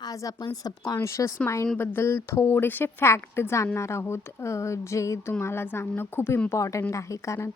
आज आपण सबकॉन्शियस माइंडबद्दल थोडेसे फॅक्ट जाणणार आहोत जे तुम्हाला जाणणं खूप इम्पॉर्टंट आहे. कारण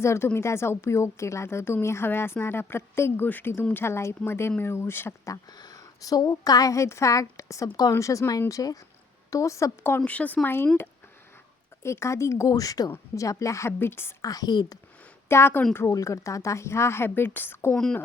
जर तुम्ही त्याचा उपयोग केला तर तुम्ही हव्या असणाऱ्या प्रत्येक गोष्टी तुमच्या लाईफमध्ये मिळवू शकता. सो काय आहेत फॅक्ट सबकॉन्शियस माइंडचे तो सबकॉन्शियस माइंड एखादी गोष्ट जे आपल्या हॅबिट्स आहेत त्या कंट्रोल करतात. आता ह्या हॅबिट्स कोण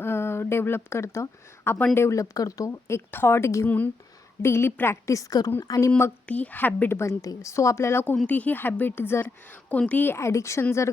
डेव्हलप करतं? आपण डेव्हलप करतो. एक थॉट घेऊन डेली प्रॅक्टिस करून आणि मग ती हॅबिट बनते. सो आपल्याला कोणतीही हॅबिट जर कोणतीही ॲडिक्शन जर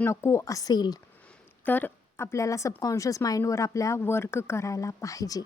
नको असेल तर आपल्याला सबकॉन्शियस माइंडवर आपल्या वर्क करायला पाहिजे.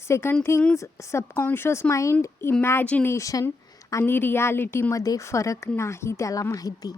Second things subconscious mind imagination आणि रियालिटीमध्ये फरक नाही त्याला माहिती.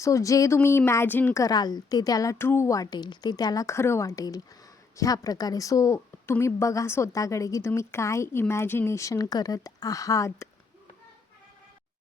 सो जे तुम्ही इमॅजिन कराल ते त्याला ट्रू वाटेल ते त्याला खरं वाटेल ह्या प्रकारे. सो तुम्ही बघा स्वतःकडे की तुम्ही काय इमॅजिनेशन करत आहात.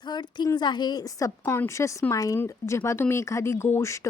थर्ड थिंग्ज आहे सबकॉन्शियस माइंड जेव्हा तुम्ही एखादी गोष्ट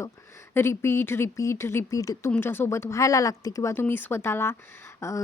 रिपीट रिपीट रिपीट तुमच्यासोबत व्हायला लागते किंवा तुम्ही स्वतःला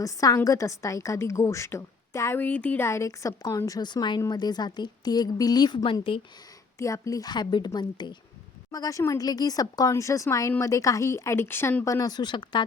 सांगत असता एखादी गोष्ट त्यावेळी ती डायरेक्ट सबकॉन्शियस माइंडमध्ये जाते. ती एक बिलीफ बनते. ती आपली हॅबिट बनते. मग असे म्हटले की सबकॉन्शियस माइंडमध्ये काही ॲडिक्शन पण असू शकतात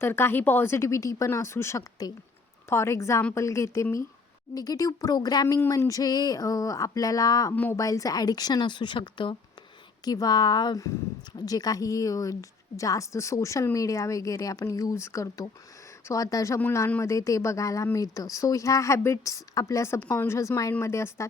तर काही पॉझिटिव्हिटी पण असू शकते. फॉर एक्झाम्पल घेते मी. निगेटिव्ह प्रोग्रॅमिंग म्हणजे आपल्याला मोबाईलचं ॲडिक्शन असू शकतं किंवा जे काही जास्त सोशल मीडिया वगैरे आपण यूज करतो. सो आताच्या मुलांमध्ये ते बघायला मिळतं. सो ह्या हॅबिट्स आपल्या सबकॉन्शियस माइंडमध्ये असतात.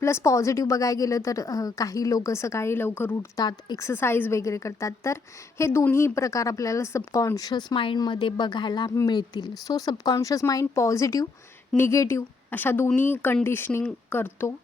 प्लस पॉझिटिव्ह बघायला गेलं तर काही लोक सकाळी लवकर उठतात एक्सरसाइज वगैरे करतात. तर हे दोन्ही प्रकार आपल्याला सबकॉन्शियस माइंडमध्ये बघायला मिळतील. So subconscious mind positive negative अशा दोन्ही कंडिशनिंग करतो.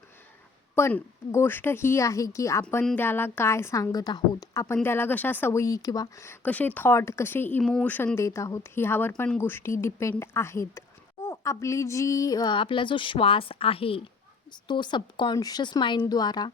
पण गोष्ट ही आहे की आपण त्याला काय सांगत आहोत? आपण त्याला कशा सवयी किंवा कसे थॉट कसे इमोशन देत आहोत? ह्यावर पण गोष्टी डिपेंड आहेत. तो आपली जी आपला जो श्वास आहे तो सबकॉन्शियस माइंडद्वारा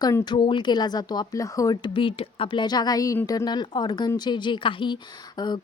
कंट्रोल केला जातो. आपलं हर्टबीट आपल्या ज्या काही इंटरनल ऑर्गनचे जे काही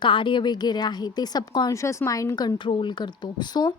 कार्य वगैरे आहे ते सबकॉन्शियस माइंड कंट्रोल करतो. सो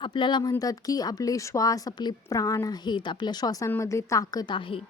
आपल्याला म्हणतात की आपले श्वास आपले प्राण आहेत आपल्या श्वासांमध्ये ताकद आहे.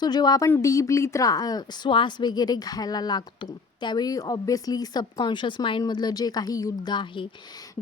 सो जेव्हा आपण डीपली त्रा श्वास वगैरे घ्यायला लागतो त्यावेळी ऑब्वियसली सबकॉन्शियस माइंडमधलं जे काही युद्ध आहे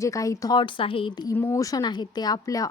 जे काही थॉट्स आहेत इमोशन आहेत ते आपल्या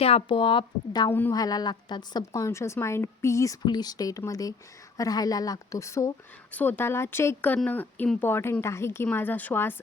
ते आपोआप डाऊन व्हायला लागतात. सबकॉन्शियस माइंड पीसफुली स्टेटमध्ये राहायला लागतो. सो स्वतःला चेक करणं इम्पॉर्टंट आहे की माझा श्वास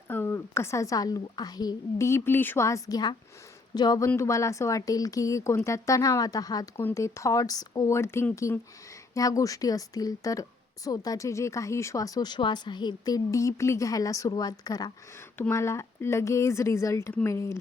कसा चालू आहे. डीपली श्वास घ्या. जेव्हा पण तुम्हाला असं वाटेल की कोणत्या तणावात आहात कोणते थॉट्स ओव्हर थिंकिंग ह्या गोष्टी असतील तर स्वतःचे जे काही श्वासोश्वास आहेत ते डीपली घ्यायला सुरुवात करा. तुम्हाला लगेच रिझल्ट मिळेल.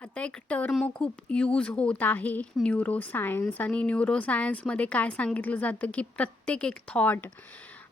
आता एक टर्म खूप यूज होत आहे न्यूरोसायन्स आणि न्यूरोसायन्समध्ये काय सांगितलं जातं की प्रत्येक एक थॉट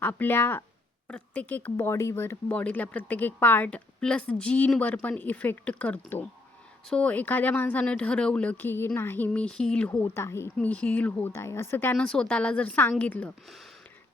आपल्या प्रत्येक एक बॉडीवर बॉडीतल्या प्रत्येक एक पार्ट प्लस जीनवर पण इफेक्ट करतो. सो एखाद्या माणसानं ठरवलं की नाही मी हील होत आहे मी हील होत आहे असं त्यानं स्वतःला जर सांगितलं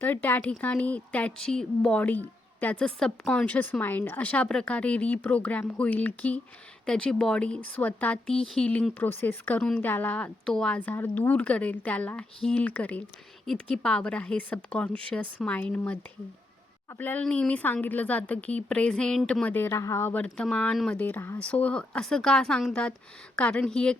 तर त्या ठिकाणी त्याची बॉडी त्याचं सबकॉन्शियस माइंड अशा प्रकारे रिप्रोग्रॅम होईल की त्याची बॉडी स्वतः ती हीलिंग प्रोसेस करून त्याला तो आजार दूर करेल त्याला हील करेल. इतकी पावर आहे सबकॉन्शियस माइंडमध्ये आपल्याला नेहमी सांगितलं जातं की प्रेझेंटमध्ये राहा वर्तमानमध्ये राहा. सो असं का सांगतात? कारण ही एक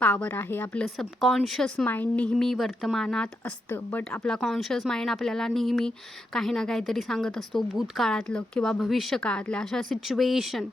पॉवर आहे. आपलं सबकॉन्शियस माइंड नेहमी वर्तमानात असतं. बट आपला कॉन्शियस माइंड आपल्याला नेहमी काही ना काहीतरी सांगत असतो. भूतकाळातलं किंवा भविष्यकाळातल्या अशा सिच्युएशन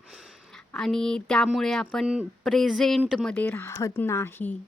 आणि त्यामुळे आपण प्रेझेंटमध्ये राहत नाही.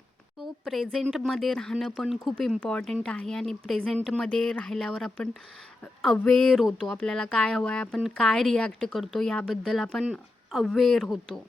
प्रेझेंटमध्ये राहणं पण खूप इम्पॉर्टंट आहे आणि प्रेझेंटमध्ये राहिल्यावर आपण अवेअर होतो आपल्याला काय हवं आहे आपण काय रिॲक्ट करतो याबद्दल आपण अवेअर होतो.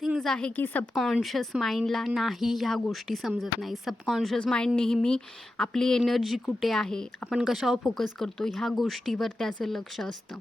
थिंग्ज आहे की सबकॉन्शियस माइंडला नाही ह्या गोष्टी समजत नाही. सबकॉन्शियस माइंड नेहमी आपली एनर्जी कुठे आहे आपण कशावर फोकस करतो ह्या गोष्टीवर त्याचं लक्ष असतं.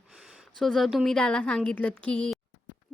सो जर तुम्ही त्याला सांगितलं की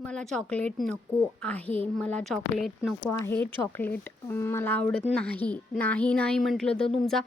मला चॉकलेट नको आहे. मला चॉकलेट नको आहे. चॉकलेट मला आवडत नाही. नाही नाही म्हटलं तर तुमचा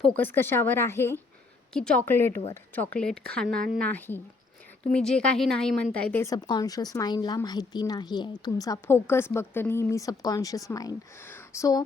फोकस कशावर आहे? की चॉकलेटवर. चॉकलेट खाणार नाही. तुम्ही जे काही नाही म्हणताय ते सबकॉन्शियस माइंडला माहिती नाही आहे तुमचा फोकस बघतं नेहमी सबकॉन्शियस माइंड. सो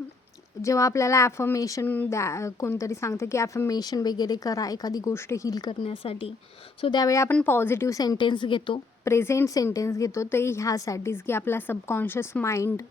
जेव्हा आपल्याला ॲफमेशन द्या कोणतरी सांगतं की ॲफमेशन वगैरे करा एखादी गोष्ट हील करण्यासाठी. सो त्यावेळी आपण पॉझिटिव्ह सेंटेन्स घेतो प्रेझेंट सेंटेन्स घेतो ते ह्यासाठीच की आपला सबकॉन्शियस माइंड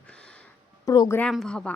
प्रोग्रॅम व्हावा.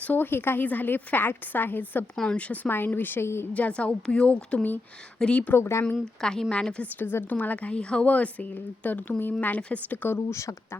सो हे काही झाले फॅक्ट्स आहेत सबकॉन्शियस माइंडविषयी ज्याचा उपयोग तुम्ही रिप्रोग्रॅमिंग काही मॅनिफेस्ट जर तुम्हाला काही हवं असेल तर तुम्ही मॅनिफेस्ट करू शकता.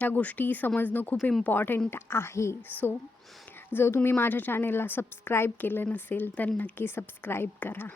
ह्या गोष्टी समजणं खूप इम्पॉर्टंट आहे. सो जर तुम्ही माझ्या चॅनेलला सबस्क्राईब केलं नसेल तर नक्की सबस्क्राईब करा.